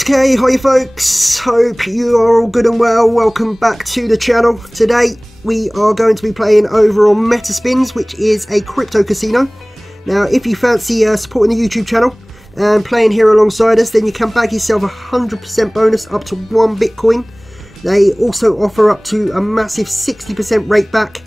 Right, okay, hi folks, hope you are all good and well, welcome back to the channel. Today we are going to be playing over on Metaspins, which is a crypto casino. Now if you fancy uh, supporting the YouTube channel and playing here alongside us, then you can bag yourself a 100% bonus up to 1 Bitcoin. They also offer up to a massive 60% rate back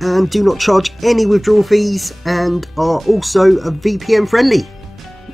and do not charge any withdrawal fees and are also VPN friendly.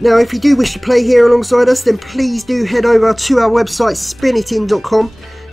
Now, if you do wish to play here alongside us, then please do head over to our website spinitin.com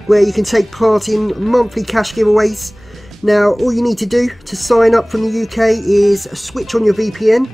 where you can take part in monthly cash giveaways. Now, all you need to do to sign up from the UK is switch on your VPN,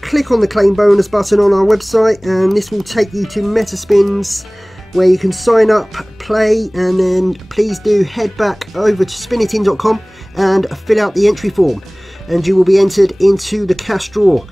click on the claim bonus button on our website, and this will take you to Metaspins where you can sign up, play, and then please do head back over to spinitin.com and fill out the entry form, and you will be entered into the cash draw.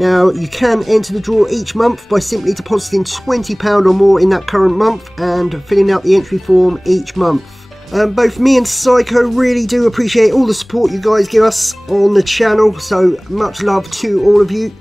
Now, you can enter the draw each month by simply depositing £20 or more in that current month and filling out the entry form each month. Um, both me and Psycho really do appreciate all the support you guys give us on the channel, so much love to all of you.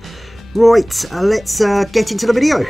Right, uh, let's uh, get into the video.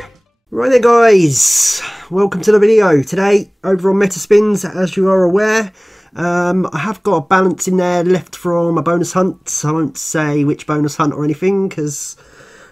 Right there guys, welcome to the video. Today, over on Metaspins, as you are aware, um, I have got a balance in there left from a bonus hunt. I won't say which bonus hunt or anything because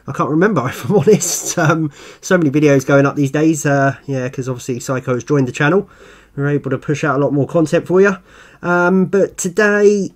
I can't remember if I'm honest. Um, so many videos going up these days. Uh, yeah, because obviously Psycho has joined the channel. We're able to push out a lot more content for you. Um, but today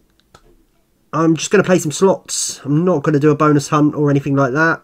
I'm just going to play some slots. I'm not going to do a bonus hunt or anything like that.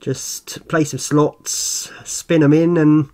Just play some slots, spin them in and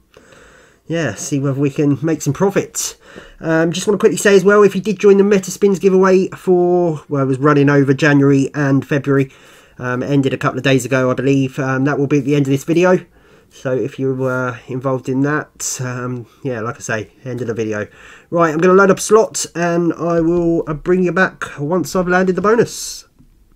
yeah, see whether we can make some profit. Um, just want to quickly say as well, if you did join the Meta Spins giveaway for, well, it was running over January and February, um, ended a couple of days ago, I believe. Um, that will be at the end of this video. So if you were involved in that, um, yeah, like I say, end of the video. Right, I'm going to load up slots and I will uh, bring you back once I've landed the bonus.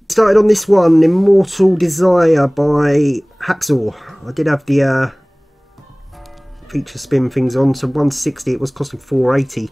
Started on this one, Immortal Desire by Hacksaw. I did have the uh, feature spin things on, so 160 it was costing 480.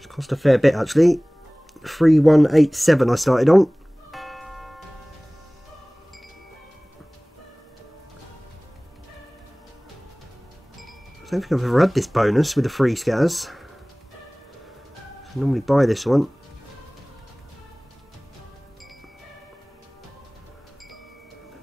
It cost a fair bit actually. 3187 I started on. I don't think I've ever had this bonus with the free scatters. I normally buy this one.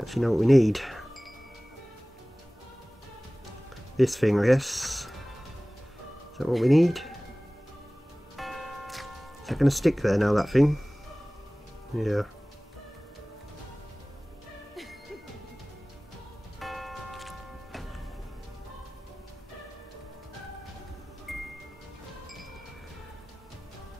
actually know what we need. This thing, I guess. Is that what we need? Is that going to stick there now, that thing? Yeah.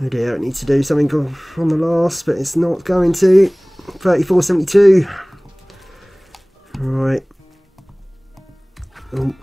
Oh dear, it needs to do something on the last, but it's not going to. 34.72. Right. Oh.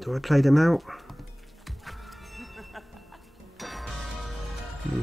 Do I play them out?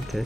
Okay.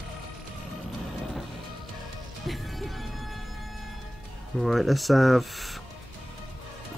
Right, let's have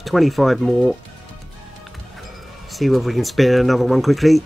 25 more. See whether we can spin another one quickly.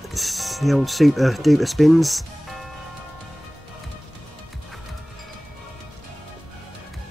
It's the old super duper spins.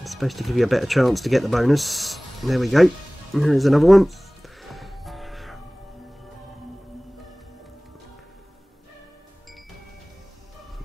It's supposed to give you a better chance to get the bonus. There we go. Here's another one.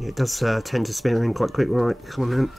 Yeah, it does uh, tend to spin in quite quick. Right, come on then.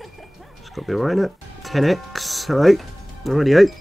It's got to be right it. 10x. Hello. Alrighty.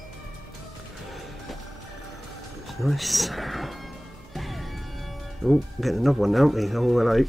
Nice. Oh, getting another one now, aren't we? Oh, hello.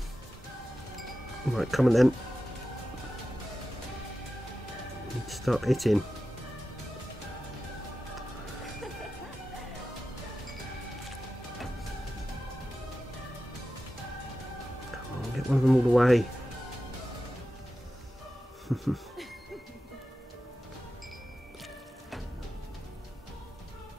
Right, come on then. Need to start hitting.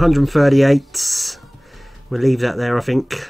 138. We'll leave that there, I think.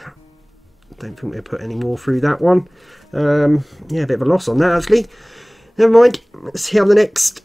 Don't think we'll put any more through that one. Um, yeah, a bit of a loss on that, actually. Never mind. Let's see how the next...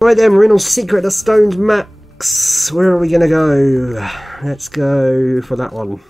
Right then, we're in on Secret of Stones Max. Where are we going to go? Let's go for that one.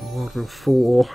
Reel 4.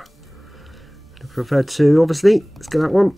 I prefer 2, obviously. Let's go that one.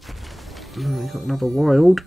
Oh, we've got another wild.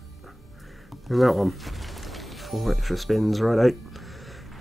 And that one. Four extra spins, right out.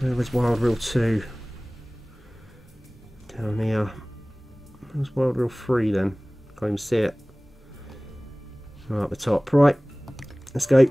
There was Wild Reel 2. Down here. There's Wild Reel 3 then. Can't even see it. Right at the top. Right. Let's go.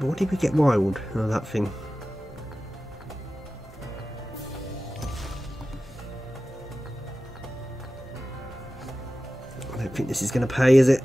What did we get wild? Oh, that thing. I don't think this is going to pay, is it?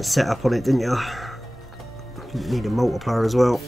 Right setup on it, didn't you? Need a multiplier as well.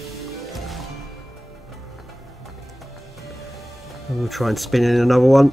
And we'll try and spin in another one.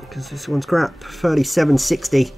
Because this one's crap. 3760.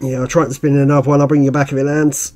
Yeah, I'll try and spin in another one. I'll bring you back if it lands.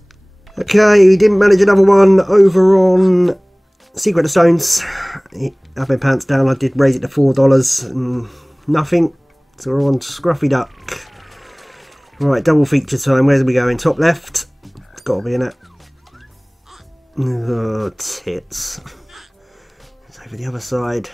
Okay, we didn't manage another one over on Secret of Stones. I've been pants down. I did raise it to $4 and nothing. So we're on Scruffy Duck. Right, double feature time. Where do we go? In top left? It's got to be in it. Oh, tits. It's over the other side.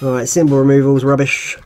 Right, symbol removals, rubbish.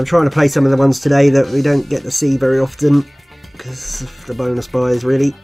I'm trying to play some of the ones today that we don't get to see very often because of the bonus buys, really.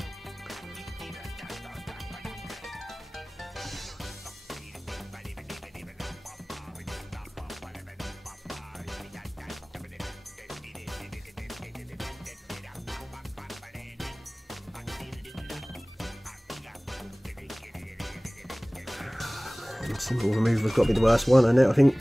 Symbol removal's got to be the worst one, I know, I think.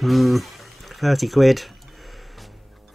Hmm, 30 quid.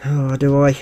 Oh, do I?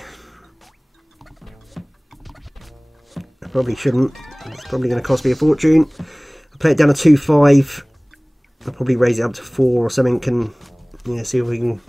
I probably shouldn't. It's probably going to cost me a fortune. I'll play it down to 2.5. I'll probably raise it up to 4 or something and yeah, see if we can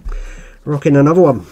rock in another one.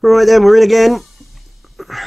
Right then, we're in again.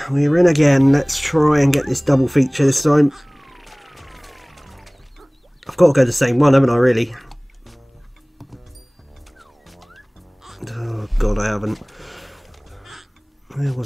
We're in again. Let's try and get this double feature this time. I've got to go the same one, haven't I, really?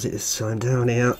Was it this time? Down here.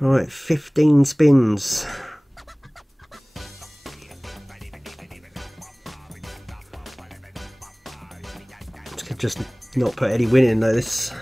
Right, 15 spins. Just not put any win in though, this.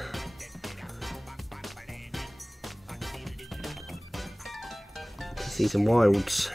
See some wilds.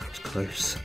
That's close.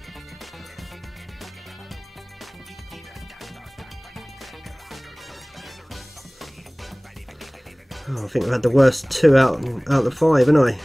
I think I've had the worst two out, out of the five, haven't I?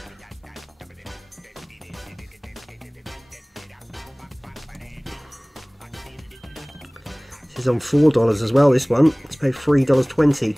This is on four dollars as well. This one. It's paid three dollars twenty.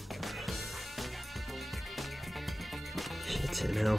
Shit it now.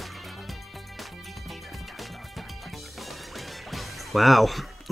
Wow.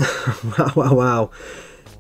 wow, wow, wow.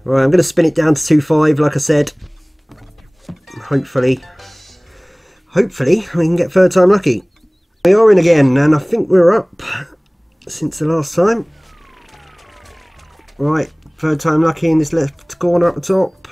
Right, I'm going to spin it down to two five, like I said. Hopefully, hopefully we can get third time lucky. We are in again, and I think we're up since the last time. Right, third time lucky in this left corner at the top.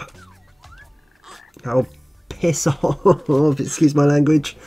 Oh, piss off, excuse my language.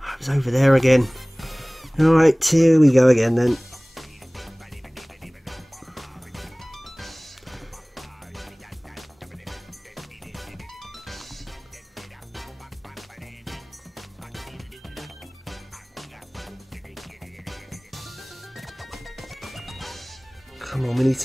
I was over there again. Alright, here we go again then.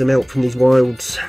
some help from these wilds.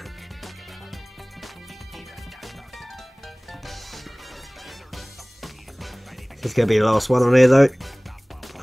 It's going to be the last one on here though.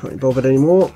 Can't be bothered anymore.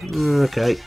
Mm, okay,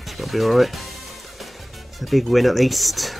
it's got to be alright. It's a big win at least.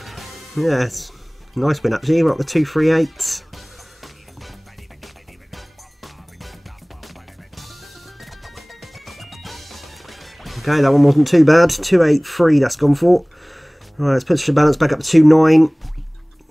Yeah, nice win actually, even up the 238. Okay, that one wasn't too bad. 283 that's gone for. Alright, let's push the balance back up to 29.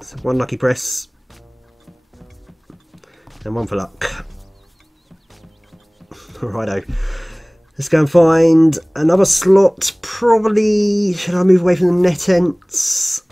So one lucky press. And one for luck. Righto. Let's go and find another slot. Probably, should I move away from the NetEnts?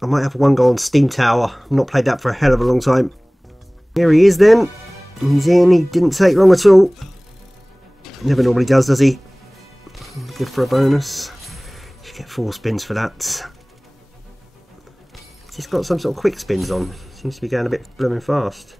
I might have one goal on Steam Tower. I've not played that for a hell of a long time. Here he is then. He's in. He didn't take long at all. Never normally does, does he? Good for a bonus. Should get four spins for that. He's got some sort of quick spins on. Seems to be going a bit blooming fast.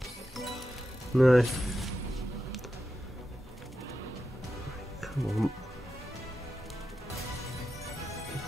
No. Come on.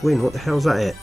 Win, what the hell's that it?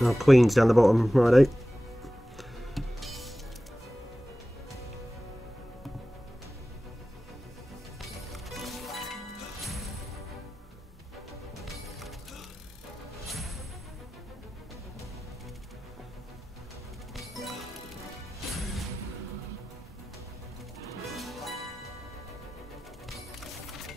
Oh, Queen's down the bottom, righto.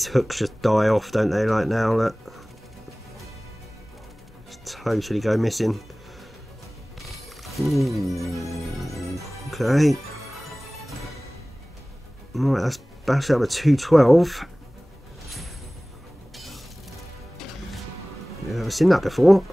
These hooks just die off, don't they, like now, look. Just totally go missing. Ooh, okay. Right, let's bash out a 212. You've never seen that before.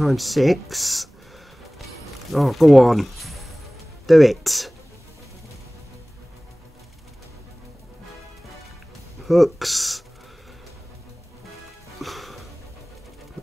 Times six. Oh, go on. Do it. Hooks.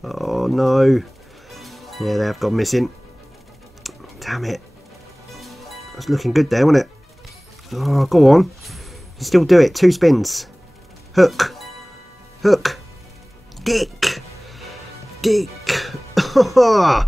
Oh no. Yeah, they have gone missing. Damn it. That's looking good there, wasn't it? Oh, go on. You still do it. Two spins. Hook. Hook. Dick. Dick.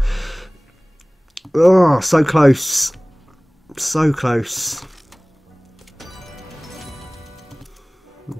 oh, so close. So close.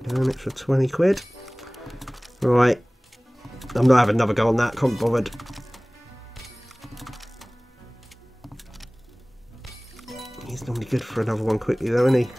Down it for 20 quid. Right. I'm not having another go on that, can't be bothered. He's normally good for another one quickly though, isn't he?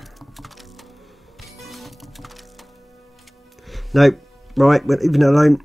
Nope. Right, we're leaving it alone.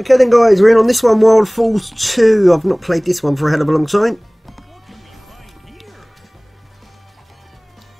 Okay then guys, we're in on this one, Wild Falls 2. I've not played this one for a hell of a long time.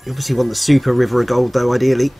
You obviously want the Super River of Gold though, ideally.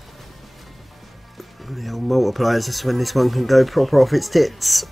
The old multipliers, that's when this one can go proper off its tits.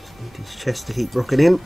Just need his chest to keep rocking in.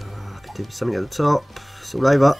Ah, something at the top. It's all over.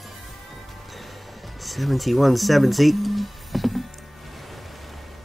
7170.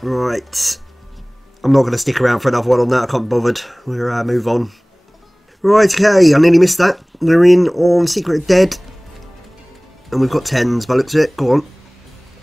Right. I'm not going to stick around for another one on that. I can't be bothered. We'll uh, move on. Right, okay. I nearly missed that. We're in on Secret Dead. And we've got tens by looks of it. Go on.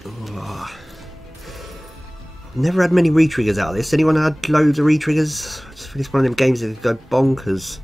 Oh. Never had many re-triggers out of this. Anyone had loads of retriggers? It's one of them games that go bonkers.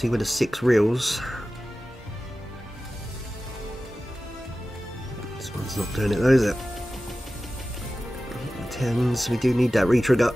Obviously with the six reels. This one's not doing it though, is it? Tens, we do need that retrigger.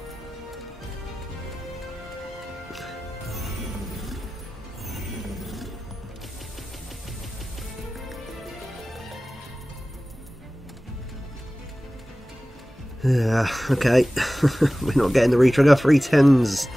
Yeah, okay. We're not getting the retrigger. Three tens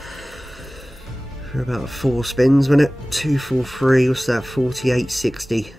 for about four spins, wasn't it? Two, four, three, what's that? 48.60.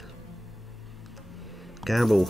Gamble.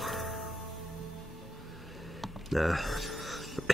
Nah,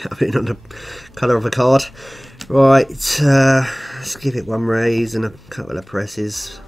not in on the colour of a card. Right, uh, let's give it one raise and a couple of presses.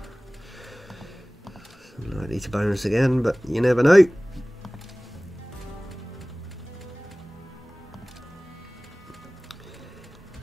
Likely to bonus again, but you never know.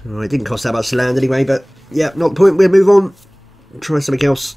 Right, it didn't cost that much to land anyway, but yeah, not the point. We'll move on. Try something else.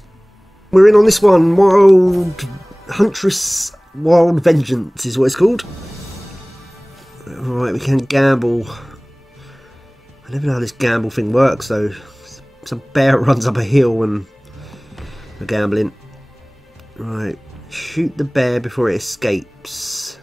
We're in on this one. Wild Huntress Wild Vengeance is what it's called. Right, we can gamble. I never know how this gamble thing works though. Some bear runs up a hill and we're gambling. Right, shoot the bear before it escapes.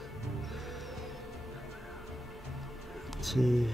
Two.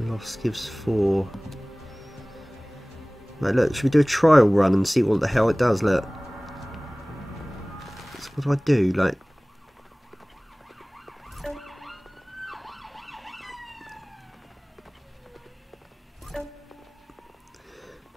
Loss gives four. Right, look, should we do a trial run and see what the hell it does? Look. So what do I do? Like.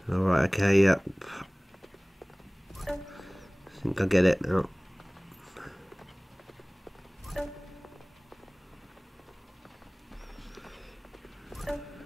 Alright, okay, yep. I think I get it now.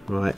Right.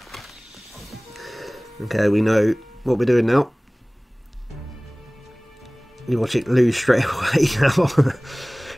Okay, we know what we're doing now. You watch it lose straight away now.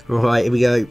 right, here we go.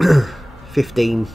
15.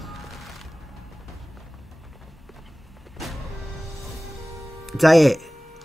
Is that it?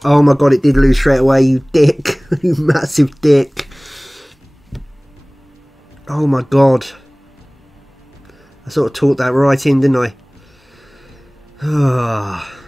Oh my god, it did lose straight away, you dick. you massive dick. Oh my god. I sort of taught that right in, didn't I? Ah.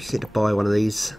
Just need to buy one of these.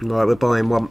Right, we're buying one.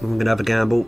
I'm going to have a gamble.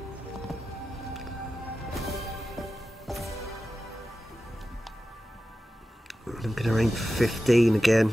I'm going to aim 15 again.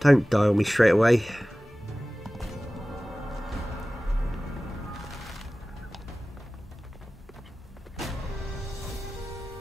Don't die on me straight away.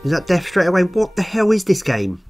Is that death straight away? What the hell is this game?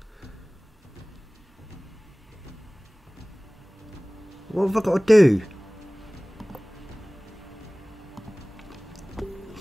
What have I got to do?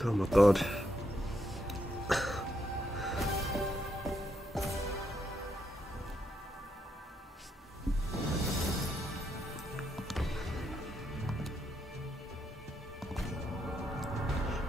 Oh my god.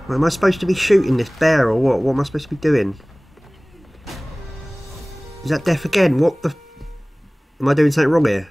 Am I supposed to be shooting this bear or what? What am I supposed to be doing? Is that death again? What the... Am I doing something wrong here?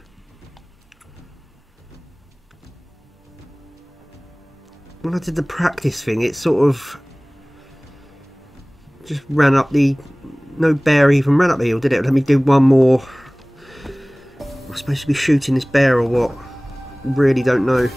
When I did the practice thing, it sort of... Just ran up the... No bear even ran up the hill, did it? Let me do one more. I'm supposed to be shooting this bear or what? Really don't know.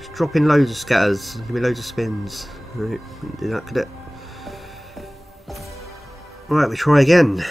Just dropping loads of scatters. Give me loads of spins. Right, do that, could it? Right, we try again.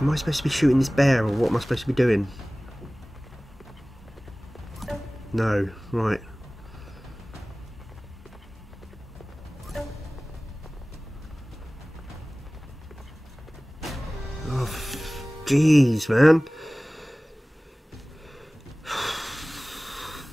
Am I supposed to be shooting this bear or what am I supposed to be doing? No, right. Oh, jeez, man.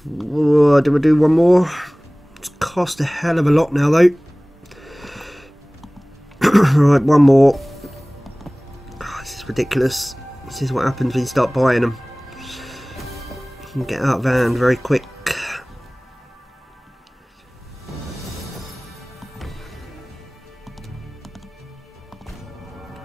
Oh, do we do one more? It's cost a hell of a lot now, though. right, one more. Ridiculous. This is what happens when you start buying them. You can get out of hand very quick.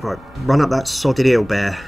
Right, run up that sodded eel bear.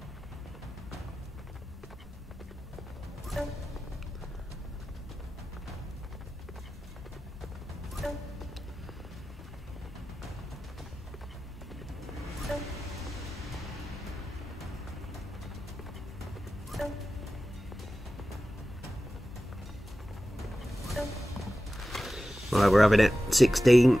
16.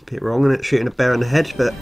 A bit wrong, isn't it? Shooting a bear in the head, but...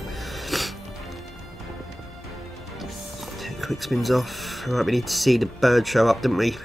Quick spins off. Right, we need to see the bird show up, didn't we?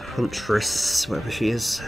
Huntress, whatever she is.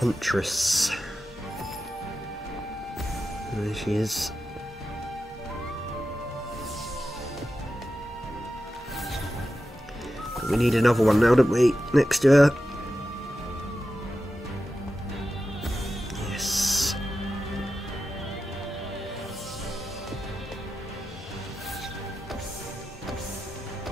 Huntress. There she is. We need another one now, don't we? Next to her.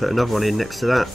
Put another one in next to that.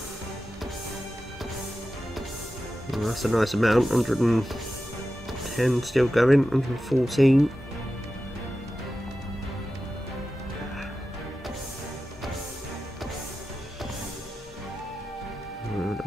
Well, that's a nice amount. 110 still going. 114.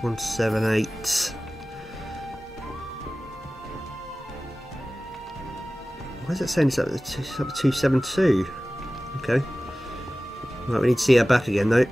178. Why is it saying it's up to 272? Okay. Right, we need to see her back again though.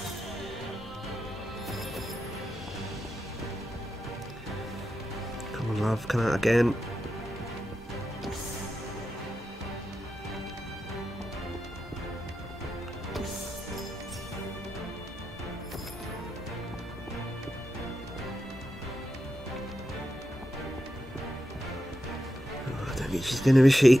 She's gonna she.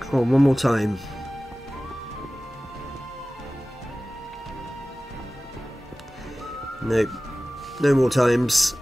Come on, one more time. Nope. No more times.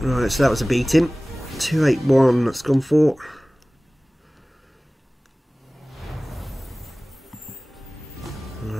Right, so that was a beating. 281, that's gone for.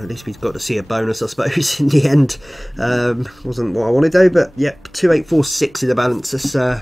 At least we've got to see a bonus, I suppose, in the end. Um, wasn't what I wanted though, but yep, 2846 in the balance. Uh,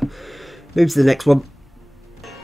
Move to the next one.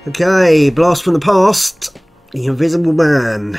Okay, Blast from the Past. The Invisible Man.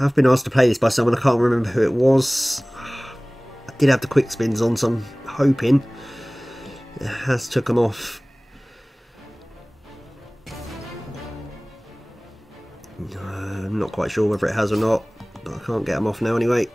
I've been asked to play this by someone, I can't remember who it was. I did have the quick spins on, so I'm hoping it has took them off. Uh, I'm not quite sure whether it has or not, but I can't get them off now anyway.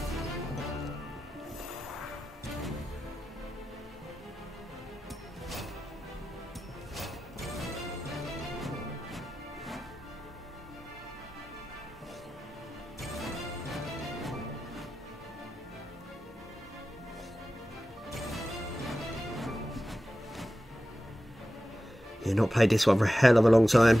Yeah, not played this one for a hell of a long time.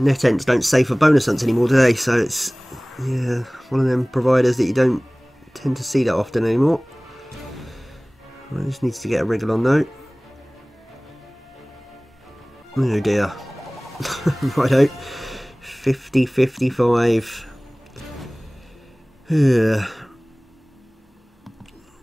NetEnt don't save for bonus hunts anymore today, so it's yeah one of them providers that you don't tend to see that often anymore. Well, this needs to get a wriggle on though. Oh dear. Righto. 50, 55. Yeah.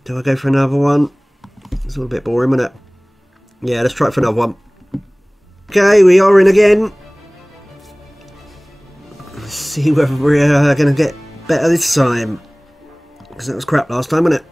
Do I go for another one? It's a bit boring, isn't it? Yeah, let's try it for another one. Okay, we are in again. Let's see whether we're uh, going to get better this time. Because that was crap last time, wasn't it?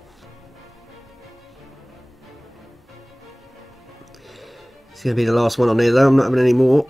It's going to be the last one on here though, I'm not having any more.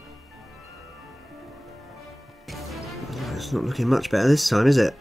It's not looking much better this time, is it?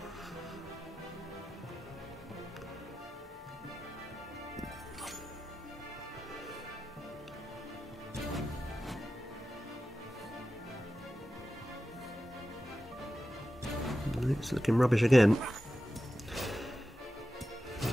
It's looking rubbish again.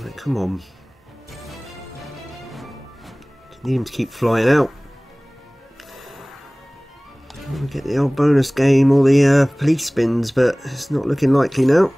Right, come on. Need him to keep flying out. Get the old bonus game or the uh, police spins, but it's not looking likely now.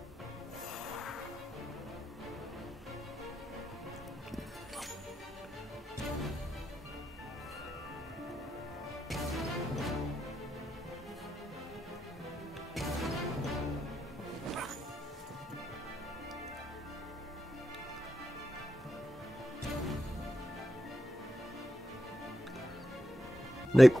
Nope.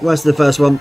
Worse than the first one.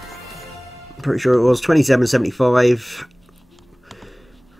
Pretty sure it was 27.75.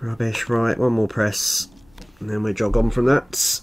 Rubbish. Right, one more press. And then we jog on from that.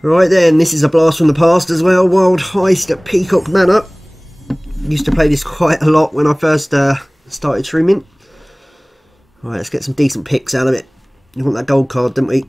Right then, this is a blast from the past as well. Wild Heist at Peacock Manor. Used to play this quite a lot when I first uh, started streaming. Right, let's get some decent picks out of it. You want that gold card, don't we?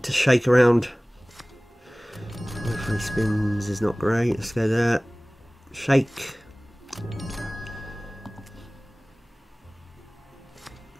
To shake around. Three spins is not great. Let's go there. Shake.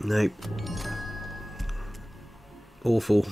Nope. Awful.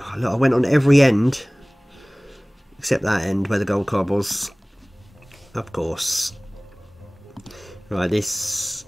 Oh, look, I went on every end. Except that end where the gold card was. Of course. Right, this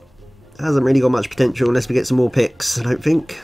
hasn't really got much potential unless we get some more picks, I don't think.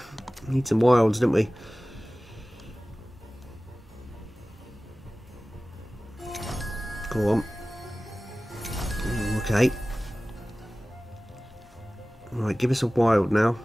We need some wilds, don't we? Go on. Okay. Right, give us a wild now.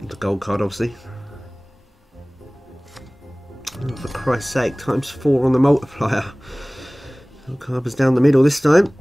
The gold card, obviously. Oh, for Christ's sake, times four on the multiplier. Gold card was down the middle this time.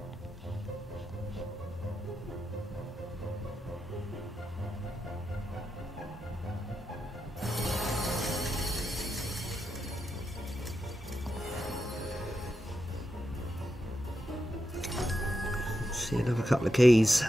Couple of keys.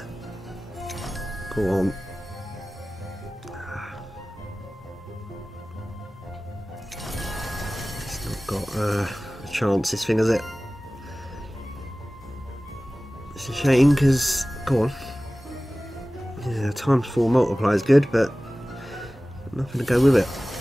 Go on. It's not got uh, a chance, this thing, has it? It's a shame because, go on. Yeah, times four multiply is good, but nothing to go with it.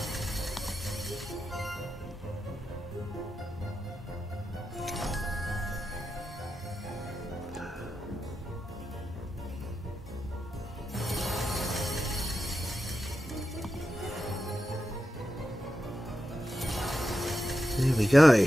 Go.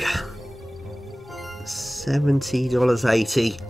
$70.80.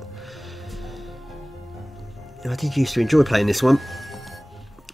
I did used to enjoy playing this one.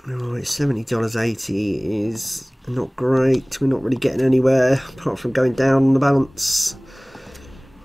Alright, $70.80 is not great. We're not really getting anywhere apart from going down on the balance.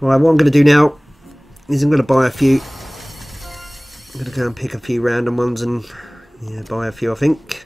Alright, what I'm going to do now is I'm going to buy a few. I'm going to go and pick a few random ones and yeah, buy a few I think.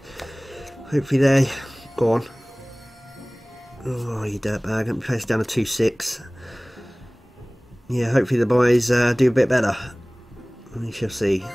Hopefully they go on. Oh, you dirtbag. Let me place down a 2-6. Yeah, hopefully the boys uh, do a bit better. We shall see.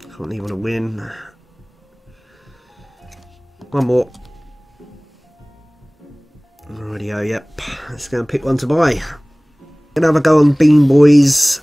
Can't leave want to win. One more. Radio, yep. Let's go and pick one to buy. Gonna have a go on Bean Boys.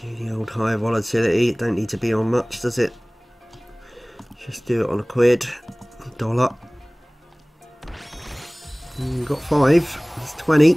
Do the old high volatility. It don't need to be on much, does it? Just do it on a quid. Dollar. Got five. That's 20.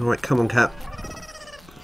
Alright, come on, Cap.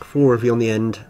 Four of you on the end.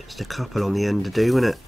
Just a couple on the end to do, isn't it?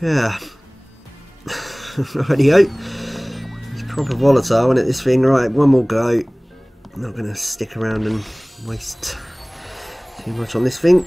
Yeah. Rightio. Proper volatile, isn't it, this thing? Right, one more go. I'm not going to stick around and waste too much on this thing.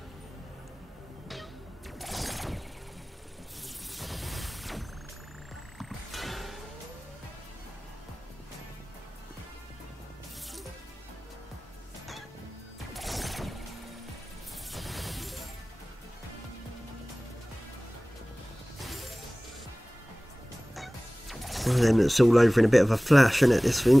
That's all over in a bit of a flash, isn't it, this thing?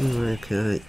Okay.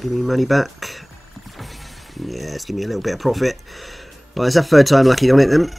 Give me money back. Yeah, it's give me a little bit of profit. Well, it's our third time lucky on it then.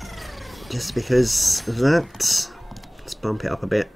Just because of that. Let's bump it up a bit.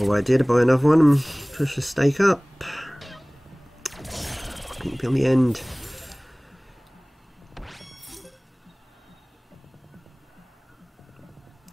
Be idea to buy another one and push the stake up. Couldn't be on the end.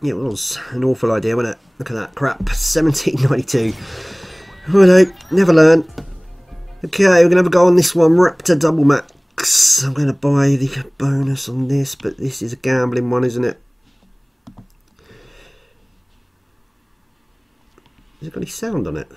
Yeah, it was an awful idea, wasn't it? Look at that crap. 1792. Righto, never learn. Okay, we're going to have a go on this one. Raptor Double Max. I'm going to buy the bonus on this, but this is a gambling one, isn't it? Has it got any sound on it?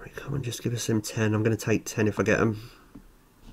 Right, come on, just give us some 10. I'm going to take 10 if I get them.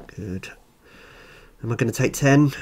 Good. Am I going to take 10?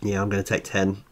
Yeah, I'm going to take 10.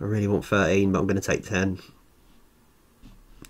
I really want 13, but I'm going to take 10.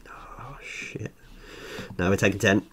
Oh, shit. No, we're taking 10.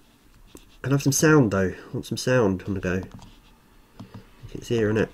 Can I have some sound, though? I want some sound on the go. It's here, isn't it?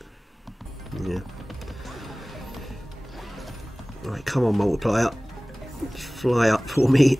Yeah. Right, come on, multiplier. Fly up for me.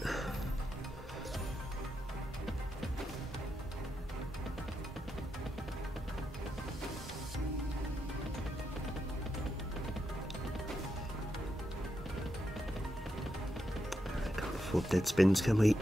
Afford dead spins, can we?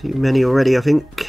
Too many already, I think.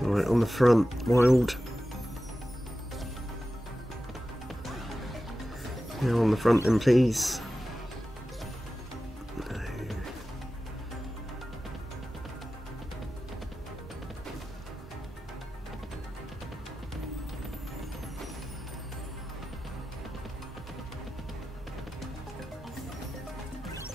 Right, on the front, wild. Now on the front then, please.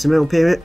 Some help here.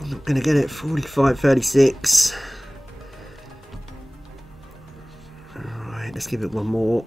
I'm not going to get it. 45 36. Alright, let's give it one more.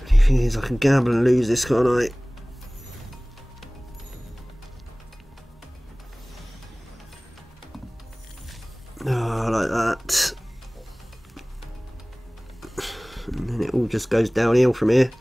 The thing is, I can gamble and lose this, can't I? Just goes downhill from here.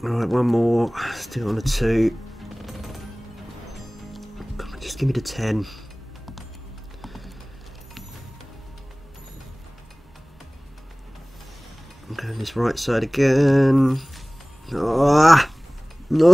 Right, one more, still on a two. Come on, just give me the 10. Okay, this right side again. Ah, no!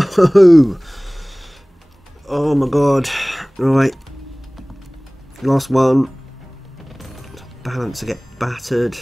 Oh my god. Right. Last one. Balance to get battered.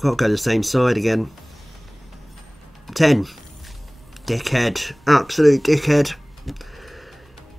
I've got to go the same side again. 10. Dickhead. Absolute dickhead.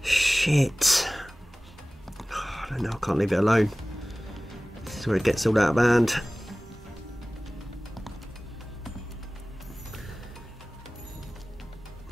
Shit. Oh, I don't know, I can't leave it alone. This is where it gets all out of hand.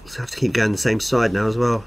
So I have to keep going the same side now as well.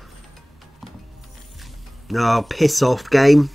No, piss off, game.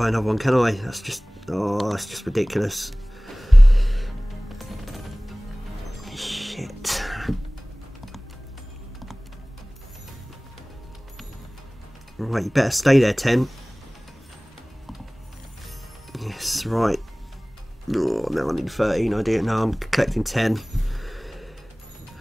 Buy another one, can I? That's just, oh, that's just ridiculous. Shit. Right, you better stay there, 10. Yes, right. Oh, now I need 13. I didn't know I'm collecting 10.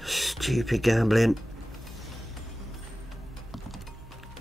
Stupid gambling.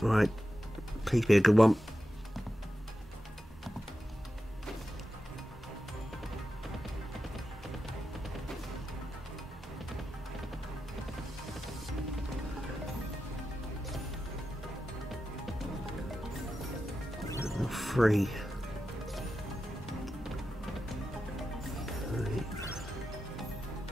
Right. Please be a good one. Free.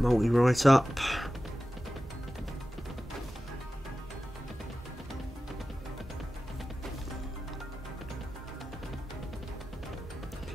multi right up.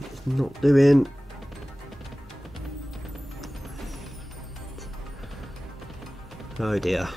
It's not doing. Oh dear.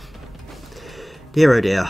Dear oh dear.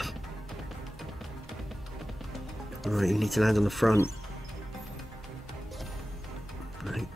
Right, you need to land on the front. Right.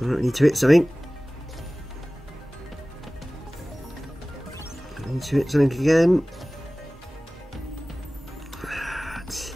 Right, need to hit something. Need to hit something again.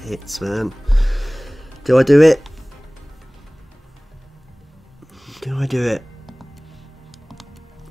Hits, man. Do I do it? Do I do it?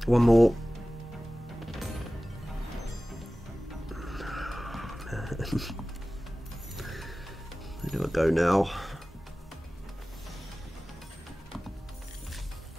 One more. Where do I go now?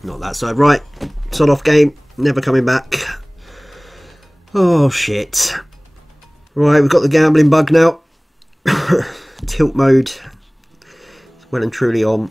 Not that side. Right. Sod off game. Never coming back. Oh, shit. Right, we've got the gambling bug now. Tilt mode. Well and truly on.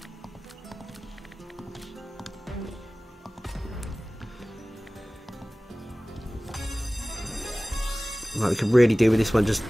Right, we can really do with this one. Just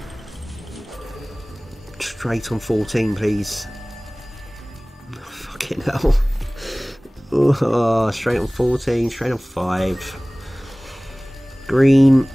straight on 14, please. Oh, fucking hell. Oh, straight on 14, straight on 5. Green.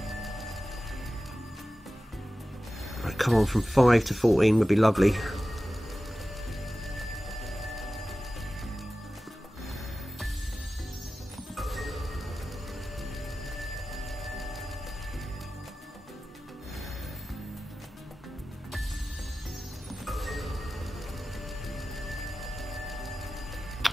Come on, from 5 to 14 would be lovely.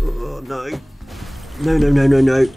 Oh no. No, no, no, no, no.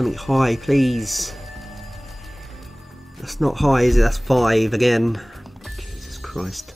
Something high, please. That's not high, is it? That's five again. Jesus Christ.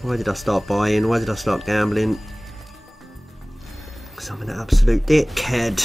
Why did I start buying? Why did I start gambling? Because I'm an absolute dickhead.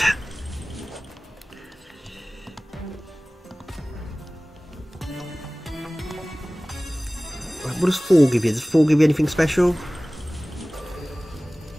What does four give you? Does four give you anything special?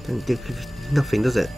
Don't give nothing, does it?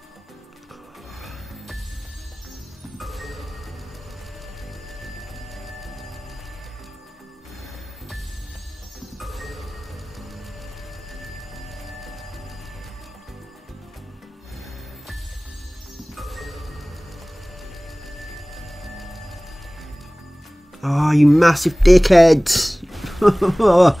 Oh, you massive dickhead!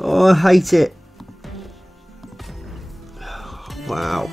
oh, I hate it. Wow.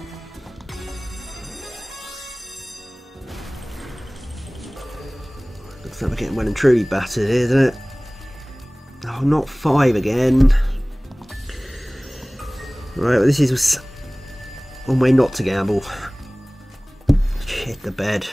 Looks like we're getting well and truly battered here, doesn't it? Oh, not five again. Right, well, this is one way not to gamble. Shit the bed.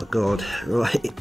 My god, right.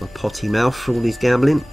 My potty mouth for all these gambling.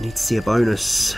Need to see a bonus.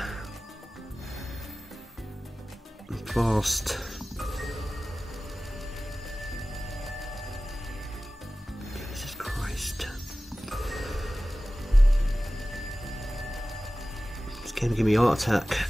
Fast. Give me a heart attack.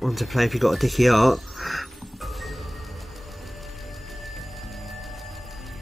Want to play if you got a dicky heart.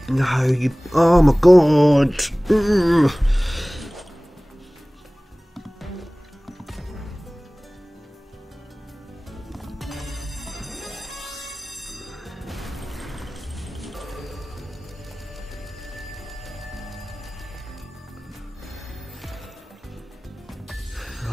No, you. Oh my god! Mm.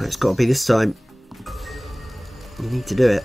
It's got to be this time. You need to do it.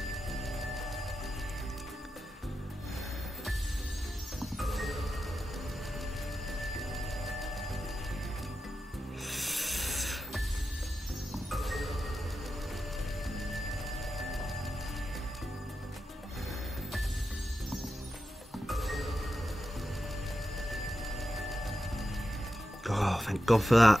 For that.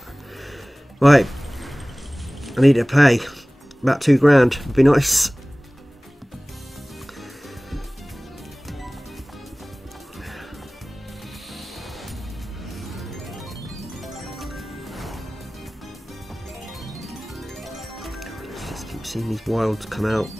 Right. I need to pay. About two grand. Be nice. Let's just keep seeing these wilds come out.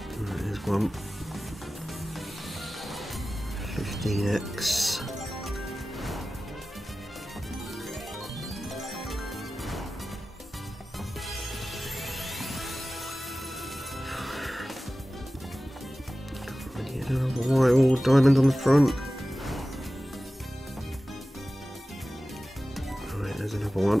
One.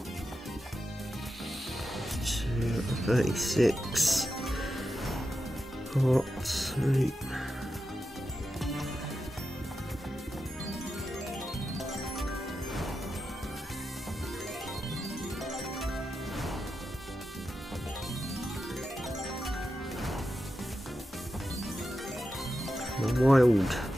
Two, 36. Hot, three.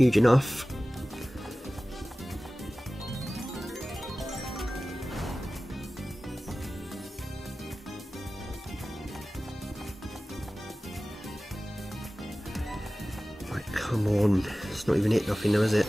Huge enough. Right, come on. It's not even hit nothing though, is it?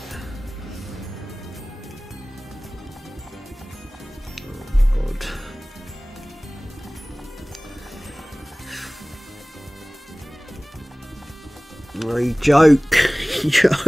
Oh, God. Joke. You joke.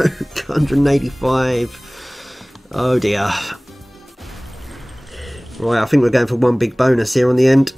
185. Oh dear. Right, I think we're going for one big bonus here on the end.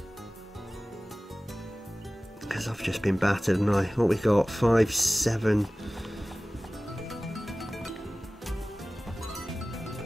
Because I've just been battered, and I? What we got? Five, seven.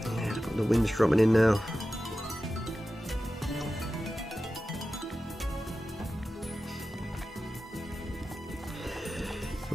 Yeah, look at the wind's dropping in now.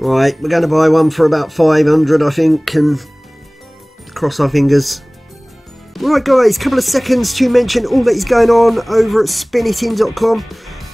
Right, we're going to buy one for about 500 I think and cross our fingers. Right guys, a couple of seconds to mention all that is going on over at spinitin.com.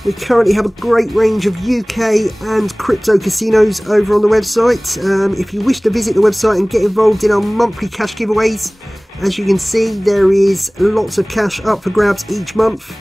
We currently have a great range of UK and crypto casinos over on the website. Um, if you wish to visit the website and get involved in our monthly cash giveaways, as you can see there is lots of cash up for grabs each month.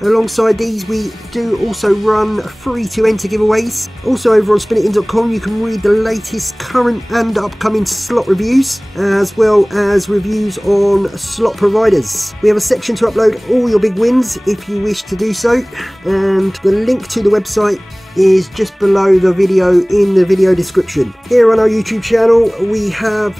Alongside these, we do also run free to enter giveaways. Also, over on spinitin.com, you can read the latest current and upcoming slot reviews, as well as reviews on slot providers. We have a section to upload all your big wins if you wish to do so, and the link to the website is just below the video in the video description. Here on our YouTube channel, we have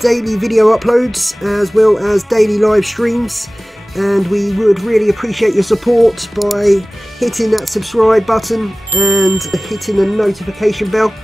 daily video uploads as well as daily live streams and we would really appreciate your support by hitting that subscribe button and hitting the notification bell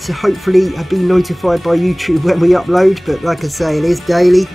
to hopefully be notified by YouTube when we upload. But like I say it is daily.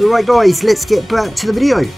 Alright guys let's get back to the video.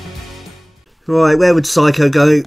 Right where would Psycho go?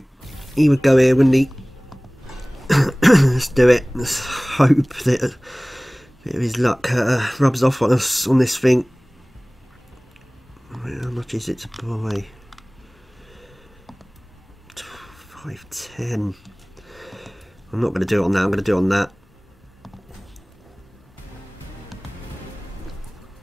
He would go here wouldn't he? Let's do it. Let's hope that his luck uh, rubs off on us on this thing. How much is it to buy 510. I'm not going to do it on that, I'm going to do it on that.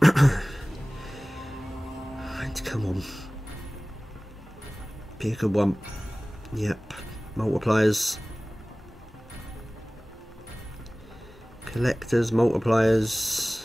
right, come on. Pick a one. Yep. Multipliers. Collectors, multipliers.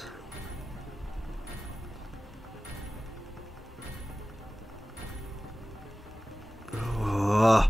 Oh,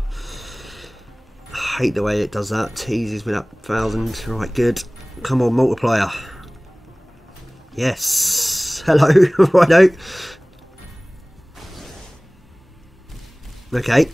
hate the way it does that. Teases me up thousand. Right, good. Come on, multiplier. Yes. Hello. Righto. Okay.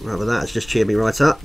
Right, well that's just cheered me right up.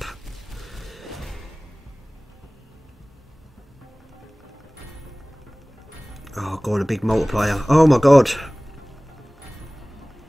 Oh, go on, a big multiplier. Oh my god.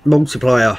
Multiplier.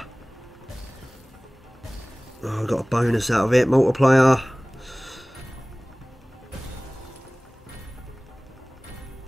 Oh, I got a bonus out of it. Multiplier.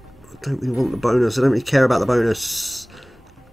I don't really want the bonus. I don't really care about the bonus.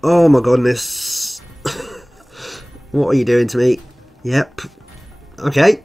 Oh my goodness. what are you doing to me? Yep. Okay.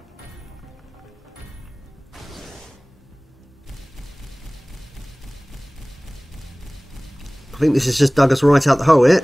I think this has just dug us right out the hole, it.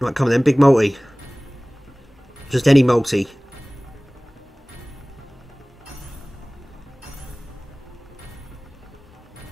Right, come on then, big multi. Just any multi.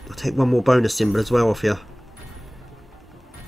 I'll take one more bonus symbol as well off you.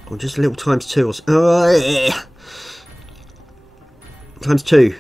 Or oh, just a little times two or so. Oh, uh, yeah. Times two.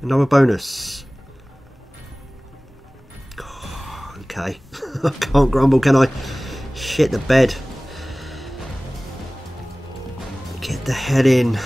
Another bonus. Oh, okay. I can't grumble, can I? Shit the bed. Get the head in.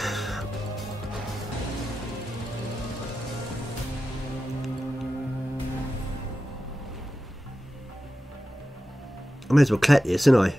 I may as well collect this, isn't I?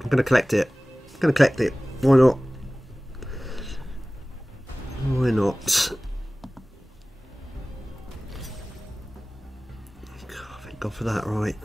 I'm to collect it. I'm to collect it. Why not? Why not? God, thank God for that, right.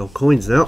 Gold coins now.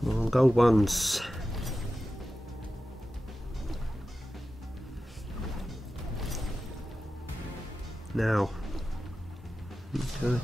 Come on, gold ones. Now. Okay.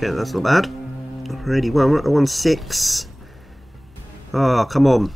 Shit, that's not bad. Already one, we're at one six. Oh, come on.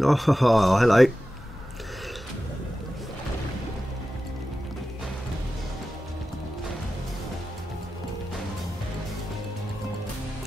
Oh, hello.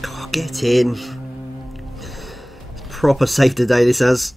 Oh, get in. Proper safe today this has.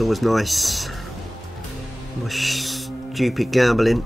Always nice. My stupid gambling.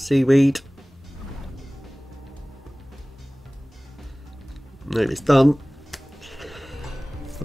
Seaweed. Nope, it's done.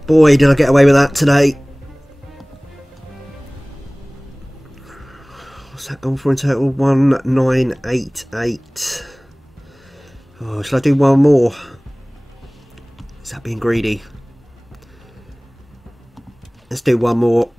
Boy, did I get away with that today. What's that gone for in total? 1988. Oh, shall I do one more? Is that being greedy? Let's do one more.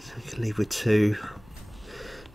So leave with two.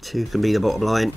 Two can be the bottom line.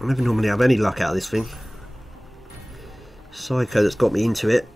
I never normally have any luck out of this thing. Psycho that's got me into it.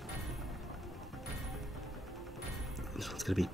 This one's going to be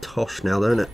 tosh now though, isn't it?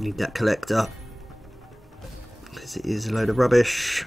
Need that collector. Because it is a load of rubbish.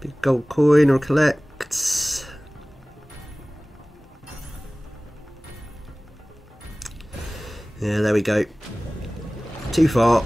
Big gold coin or collect. Yeah, there we go. Too far.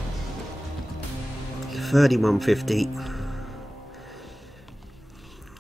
3150.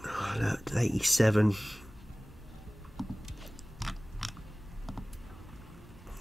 Oh, look, 87.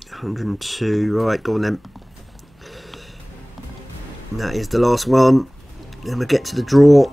102. Right, go on then. And that is the last one. Then we get to the draw.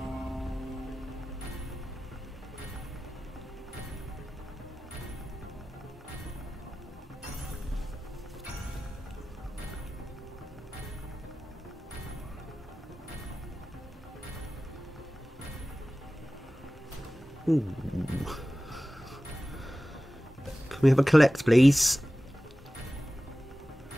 We have a collect, please?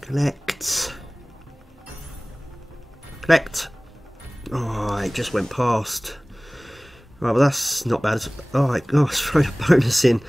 Collect. Collect. Oh, it just went past. Right, well that's not bad. Oh, right, oh, it's thrown a bonus in.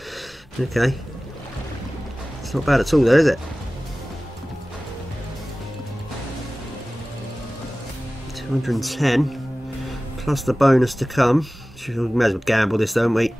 Okay. It's not bad at all, though, is it? Two hundred and ten, plus the bonus to come. We may as well gamble this, don't we?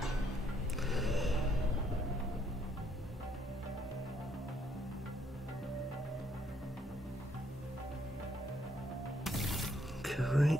Okay,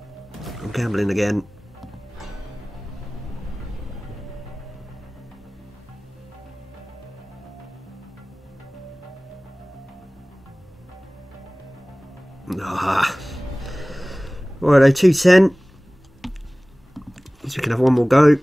I'm gambling again. Ah. Righto, 210. So we can have one more go.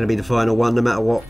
Going to be the final one no matter what.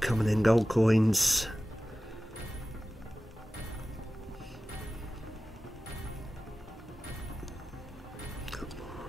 Coming in gold coins.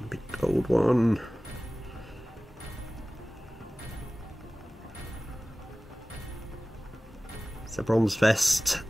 Big gold one. It's a bronze vest.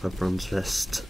Proper bronze vest.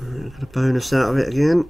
Get a bonus out of it again.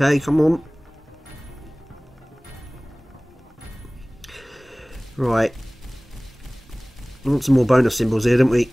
Okay, come on. Right. We want some more bonus symbols here, don't we?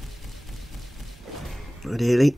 Ideally.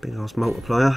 Big ass multiplier.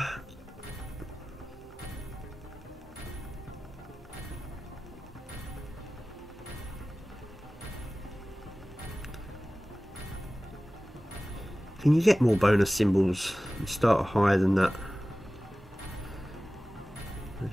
Can you get more bonus symbols and start higher than that?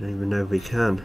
Don't even know if we can.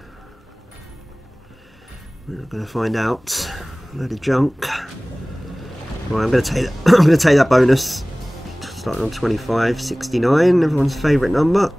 We're not going to find out. A load of junk. Right, I'm going to take that. I'm going to take that bonus. Starting on 25, 69, everyone's favourite number.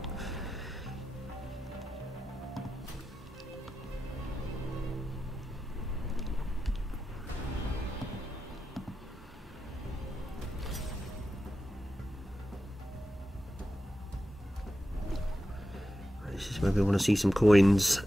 See some coins.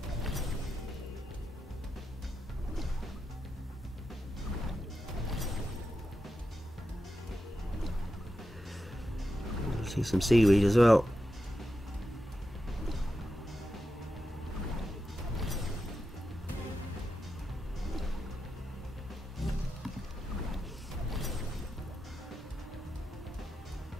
See some seaweed as well.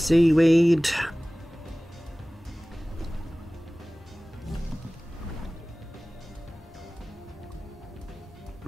Seaweed.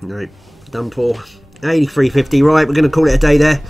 Right, done for. 83.50, right, we're going to call it a day there.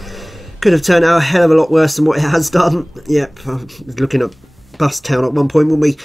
Could have turned out a hell of a lot worse than what it has done. Yep, I was looking at Bust Town at one point, weren't we?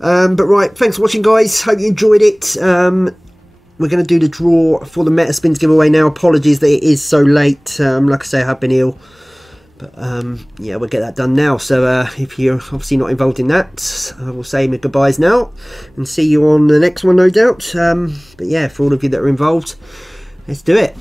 Um, but right, thanks for watching, guys. Hope you enjoyed it. Um, we're going to do the draw for the Metaspins giveaway now. Apologies that it is so late. Um, like I say, I have been ill. But um, yeah, we'll get that done now. So uh, if you're obviously not involved in that, I will say my goodbyes now and see you on the next one, no doubt. Um, but yeah, for all of you that are involved, let's do it.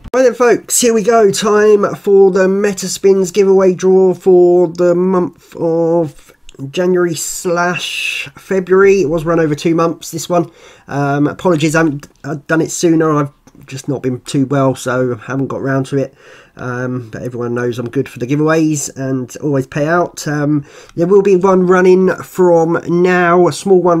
Right then folks, here we go. Time for the Metaspins giveaway draw for the month of January slash February. It was run over two months, this one. Um, apologies, I haven't done it sooner. I've just not been too well, so haven't got round to it. Um, but everyone knows I'm good for the giveaways and always pay out. Um, there will be one running from now, a small one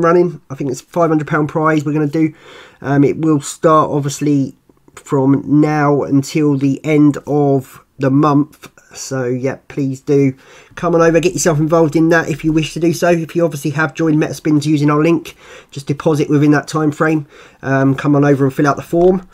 running. I think it's £500 prize we're going to do. Um, it will start obviously from now until the end of the month so yeah please do come on over get yourself involved in that if you wish to do so if you obviously have joined metaspins using our link just deposit within that time frame um, come on over and fill out the form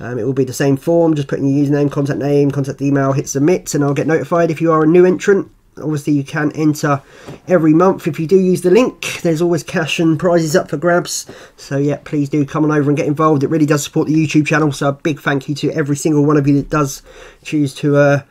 um, it will be the same form just put in your username contact name contact email hit submit and i'll get notified if you are a new entrant obviously you can enter every month if you do use the link there's always cash and prizes up for grabs so yeah please do come on over and get involved it really does support the youtube channel so a big thank you to every single one of you that does choose to uh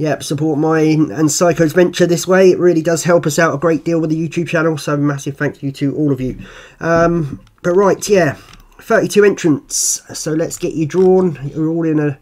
Yep, support mine and Psycho's venture this way. It really does help us out a great deal with the YouTube channel, so massive thank you to all of you. Um, but right, yeah, 32 entrants. So let's get you drawn. You're all in a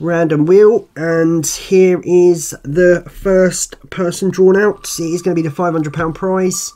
random wheel, and here is the first person drawn out. It is going to be the £500 prize.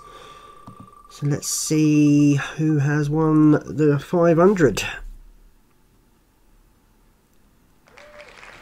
So let's see who has won the 500.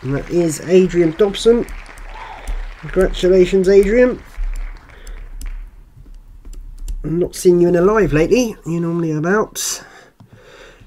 And that is Adrian Dobson. Congratulations, Adrian. I'm not seeing you in a live lately. You're normally about.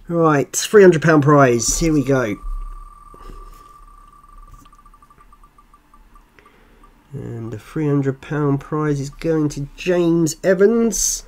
Right, £300 prize. Here we go. And the £300 prize is going to James Evans.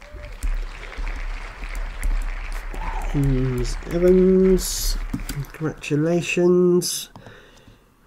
James Evans. Congratulations.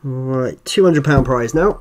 Right, £200 prize now.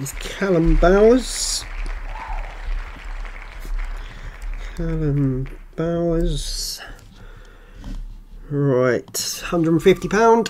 It's Callum Bowers. Callum Bowers. Right, £150.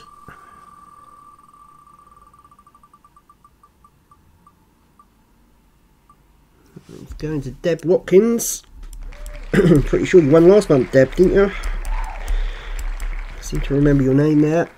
It's going to Deb Watkins. Pretty sure you won last month, Deb, didn't you? I seem to remember your name there.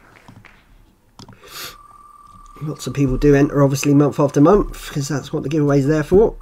Lots of people do enter, obviously, month after month, because that's what the giveaway is there for.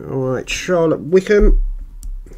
Alright, Charlotte Wickham.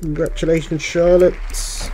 Congratulations, Charlotte. So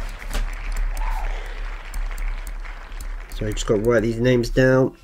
I just got to write these names down.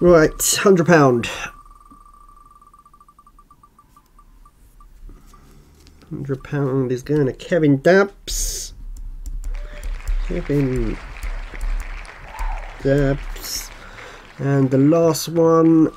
Right, hundred pound. Hundred pound is going to Kevin Dabbs. Kevin Dabbs. And the last one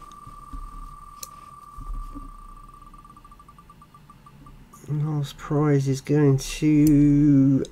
last prize is going to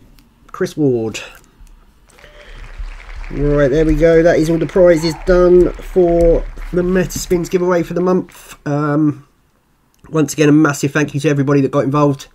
Chris Ward. Right, there we go. That is all the prizes done for the Metaspins giveaway for the month. Um, once again, a massive thank you to everybody that got involved.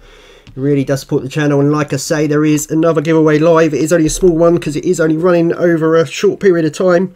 Really does support the channel. And like I say, there is another giveaway live. It is only a small one because it is only running over a short period of time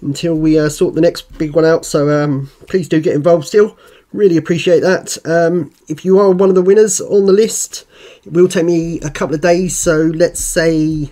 until we uh, sort the next big one out. So um, please do get involved still. Really appreciate that. Um, if you are one of the winners on the list, it will take me a couple of days. So let's say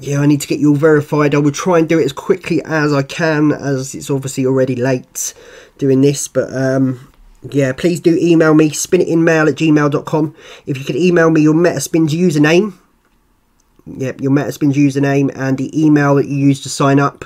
yeah, I need to get you all verified. I will try and do it as quickly as I can, as it's obviously already late doing this. But um, yeah, please do email me, spinitinmail at gmail.com. If you could email me your Metaspins username, yep, your Metaspins username and the email that you used to sign up.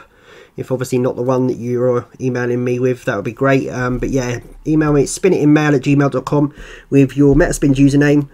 If obviously not the one that you're emailing me with, that would be great. Um, but yeah, email me, spinitinmail at gmail.com with your Metaspins username.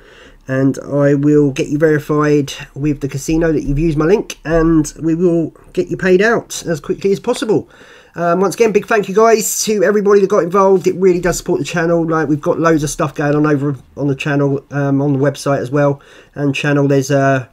And I will get you verified with the casino that you've used my link and we will get you paid out as quickly as possible. Um, once again, big thank you guys to everybody that got involved. It really does support the channel. Like we've got loads of stuff going on over on the channel, um, on the website as well. And channel, there's uh,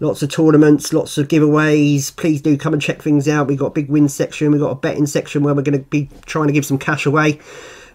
lots of tournaments, lots of giveaways. Please do come and check things out. We've got a big win section. We've got a betting section where we're going to be trying to give some cash away.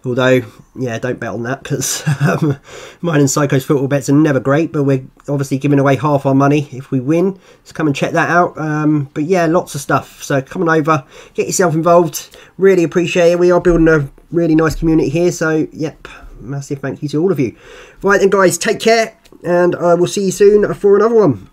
Although, yeah, don't bet on that because um, mine and Psycho's football bets are never great, but we're obviously giving away half our money if we win. So come and check that out. Um, but yeah, lots of stuff. So come on over, get yourself involved. Really appreciate it. We are building a really nice community here. So, yep, massive thank you to all of you. Right then, guys, take care, and I will see you soon for another one.